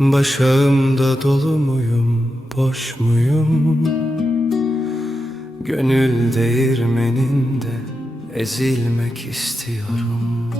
Başağımda dolu muyum, boş muyum? Gönül değirmeninde ezilmek istiyorum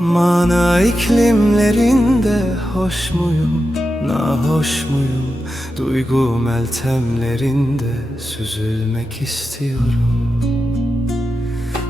Mana iklimlerinde hoş muyum, nahoş muyum? Duygu meltemlerinde süzülmek istiyorum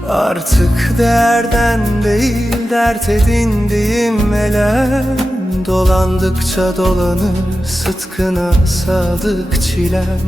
Artık derden değil dert edindiğim elem Dolandıkça dolanır sıtkına sadık çilem.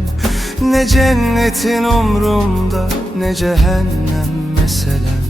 Ne cennetin umrumda ne cehennem meselem.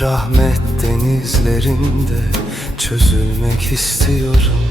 Rahmet denizlerinde çözülmek istiyorum.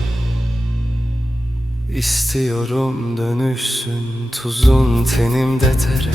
İstiyorum dönüşsün tuzun tenimde tere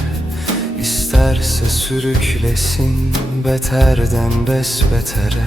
İsterse sürüklesin beterden besbetere.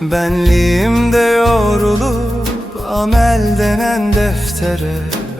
Benliğimde yorulup amel denen deftere.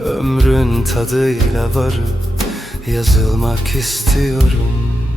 Ömrün tadıyla varıp yazılmak istiyorum.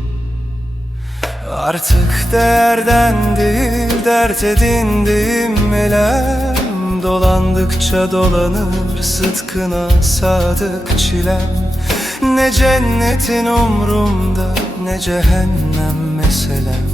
Artık derden değil dert edindiğim elem Dolandıkça dolanır sıtkına sadık çilem. Ne cennetin umrumda ne cehennem meselem.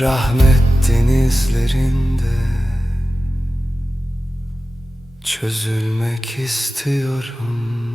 Rahmet denizlerinde. Çözülmek istiyorum